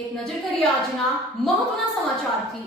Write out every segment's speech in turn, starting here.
એક નજર કરીએ આજના મહત્વના સમાચારથી.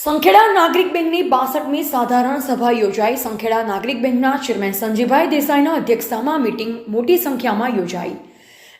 સંખેડા નાગરિક બેંકની બાસઠમી સાધારણ સભા યોજાઈ. સંખેડા નાગરિક બેંકના ચેરમેન સંજયભાઈ દેસાઈના અધ્યક્ષતામાં મીટિંગ મોટી સંખ્યામાં યોજાઈ.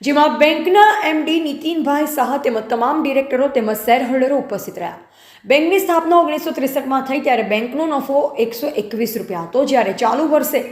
જેમાં બેંકના એમડી નીતિનભાઈ શાહ તેમજ તમામ ડિરેક્ટરો તેમજ શેરહોલ્ડરો ઉપસ્થિત રહ્યા. બેંકની સ્થાપના ઓગણીસો ત્રેસઠમાં થઈ ત્યારે બેંકનો નફો એકસો એકવીસ રૂપિયા હતો. જ્યારે ચાલુ વર્ષે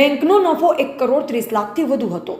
બેંકનો નફો એક કરોડ ત્રીસ લાખથી વધુ હતો.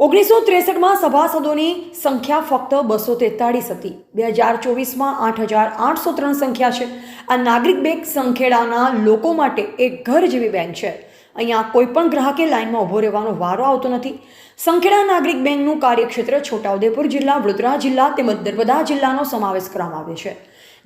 ઓગણીસો ત્રેસઠમાં સભાસદોની સંખ્યા ફક્ત બસો તેતાળીસ હતી. બે હજાર ચોવીસમાં આઠ હજાર આઠસો ત્રણ સંખ્યા છે. આ નાગરિક બેંક સંખેડાના લોકો માટે એક ઘર જેવી બેંક છે. અહીંયા કોઈ પણ ગ્રાહકે લાઇનમાં ઊભો રહેવાનો વારો આવતો નથી. સંખેડા નાગરિક બેંકનું કાર્યક્ષેત્ર છોટાઉદેપુર જિલ્લા, વડોદરા જિલ્લા તેમજ નર્મદા જિલ્લાનો સમાવેશ કરવામાં આવ્યો છે.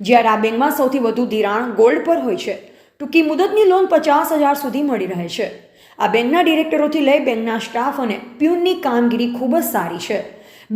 જ્યારે આ બેંકમાં સૌથી વધુ ધિરાણ ગોલ્ડ પર હોય છે. ટૂંકી મુદતની લોન પચાસ હજાર સુધી મળી રહે છે. આ બેંકના ડિરેક્ટરોથી લઈ બેંકના સ્ટાફ અને પ્યુનની કામગીરી ખૂબ જ સારી છે.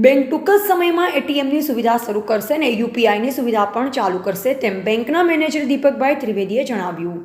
બેંક ટૂંક જ સમયમાં એટીએમની સુવિધા શરૂ કરશે અને યુપીઆઈની સુવિધા પણ ચાલુ કરશે તેમ બેંકના મેનેજર દીપકભાઈ ત્રિવેદીએ જણાવ્યું.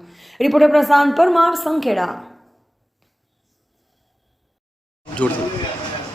રિપોર્ટર પ્રશાંત પરમાર સંખેડા.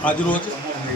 આજરોજ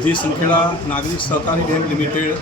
જે સંખેડા નાગરિક સહકારી બેંક લિમિટેડ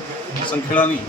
સંખેડાની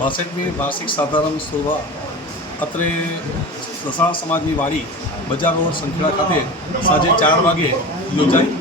બાસઠમી વાર્ષિક સાધારણ સભા અત્રે દસાણ સમાજની વાડી બજાર રોડ સંખેડા ખાતે સાંજે ચાર વાગે યોજાઈ,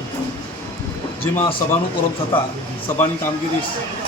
જેમાં સભાનું કોરમ થતાં સભાની કામગીરી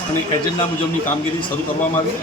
અને એજન્ડા મુજબની કામગીરી શરૂ કરવામાં આવી.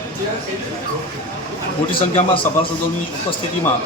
મોટી સંખ્યામાં સભાસદોની ઉપસ્થિતિમાં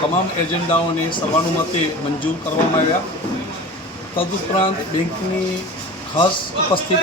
તમામ એજન્ડાઓને સર્વાનુમતે મંજૂર કરવામાં આવ્યા. તદુપરાંત બેંકની ખાસ ઉપસ્થિત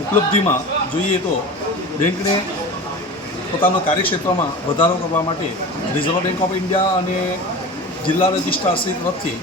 ઉપલબ્ધિમાં જોઈએ તો બેંકને પોતાના કાર્યક્ષેત્રમાં વધારો કરવા માટે રિઝર્વ બેંક ઓફ ઇન્ડિયા અને જિલ્લા રજિસ્ટ્રારશ્રી તરફથી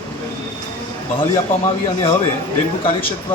બહાલી આપવામાં આવી અને હવે બેંકનું કાર્યક્ષેત્ર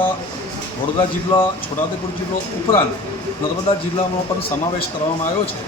વડોદરા જિલ્લા, છોટાઉદેપુર જિલ્લો ઉપરાંત નર્મદા જિલ્લામાં પણ સમાવેશ કરવામાં આવ્યો છે,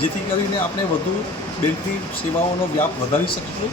જેથી કરીને આપણે વધુ બેંકની સેવાઓનો વ્યાપ વધારી શકીશું.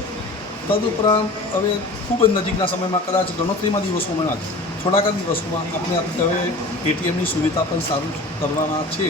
તદુપરાંત હવે ખૂબ જ નજીકના સમયમાં કદાચ ગણતરીમાં દિવસોમાં નથી થોડાક દિવસોમાં આપણે હવે એટીએમની સુવિધા પણ સારું કરવાના છે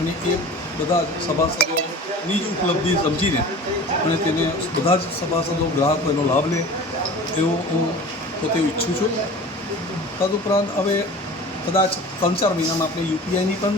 અને એ બધા સભાસદોની જ ઉપલબ્ધિ સમજીને અને તેને બધા જ સભાસદો, ગ્રાહકો એનો લાભ લે એવો હું પોતે ઈચ્છું છું. તદુપરાંત હવે કદાચ ત્રણ ચાર મહિનામાં આપણે યુપીઆઈની પણ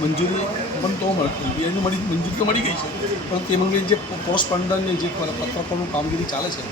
મંજૂરી પણ તો યુપીઆઈની મળી, મંજૂરી તો મળી ગઈ છે. પણ તે અંગે જે કોરસ્પોન્ડન્ટની જે પત્રકોનું કામગીરી ચાલે છે,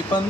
એ પણ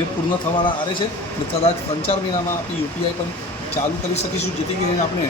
એ પૂર્ણ થવાના આરે છે. અને કદાચ ત્રણ ચાર મહિનામાં આપણે યુપીઆઈ પણ ચાલુ કરી શકીશું, જેથી કરીને આપણે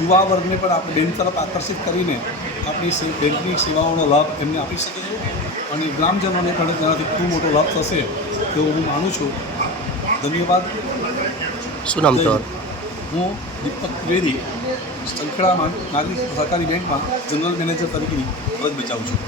યુવા વર્ગને પણ આપણે બેંક તરફ આકર્ષિત કરીને આપણી બેંકની સેવાઓનો લાભ એમને આપી શકીશું અને ગ્રામજનોને પણ તેનાથી ખૂબ મોટો લાભ થશે તેવું હું માનું છું. ધન્યવાદ. શું નામ હું દીપક ત્રિવેદી સંખેડામાં નાગરિક સહકારી બેંકમાં જનરલ મેનેજર તરીકેની ફરજ બજાવું છું.